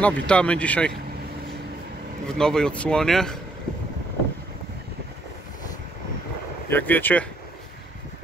No witamy dzisiaj w nowej odsłonie. Jak wiecie,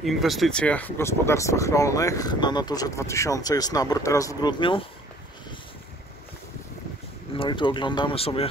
inwestycje w gospodarstwach rolnych na Naturze 2000 jest nabór teraz w grudniu. No i tu oglądamy sobie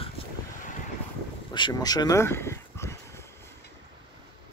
właśnie maszyny.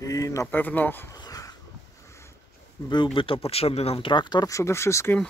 I na pewno byłby to potrzebny nam traktor przede wszystkim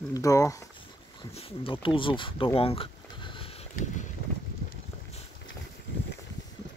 do, do tuzów, do łąk.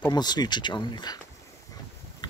Pomocniczy ciągnik.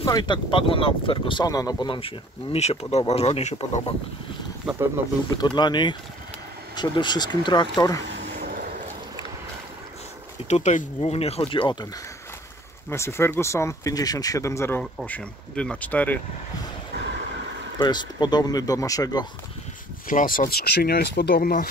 No i tak padło na Fergusona, no bo nam się, mi się podoba, żonie się podoba. Na pewno byłby to dla niej przede wszystkim traktor. I tutaj głównie chodzi o ten Messi Ferguson 5708 Dyna 4 to jest podobny do naszego klasa skrzynia jest podobna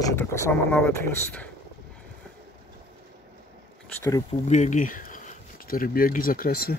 chyba, że taka sama nawet jest 4,5 biegi 4 biegi zakresy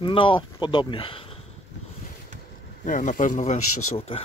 No, podobnie. Nie, na pewno węższe są te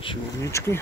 siłowniczki.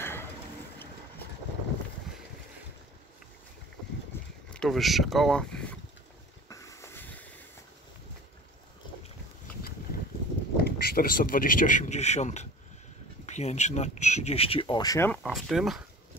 Tu wyższe koła. Czterysta dwadzieścia osiemdziesiąt pięć na trzydzieści osiem, a w tym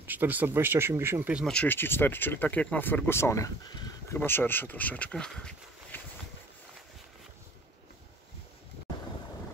420 85 na 34, czyli tak jak ma w Fergusonie. Chyba szersze troszeczkę.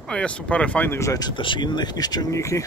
No jest tu parę fajnych rzeczy też innych niż ciągniki.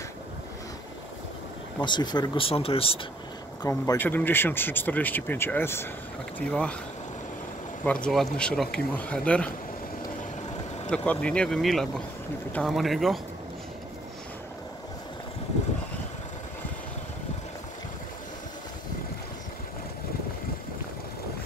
Massey Ferguson to jest Combine 7345S Activa. Bardzo ładny, szeroki ma header. Dokładnie nie wiem ile, bo nie pytałem o niego.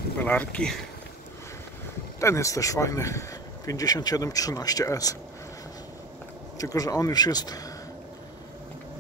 Belarki. Ten jest też fajny. 5713S tylko że on już jest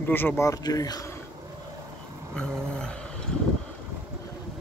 dużo bardziej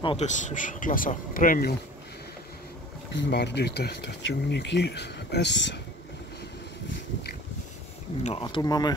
no to jest już klasa premium. Bardziej te, te ciągniki S. No a tu mamy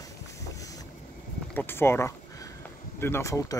potwora. Dyna VT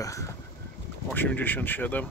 87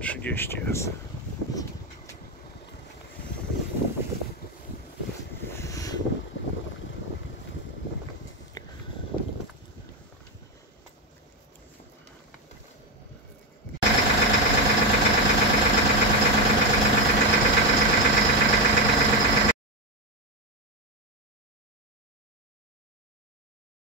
30S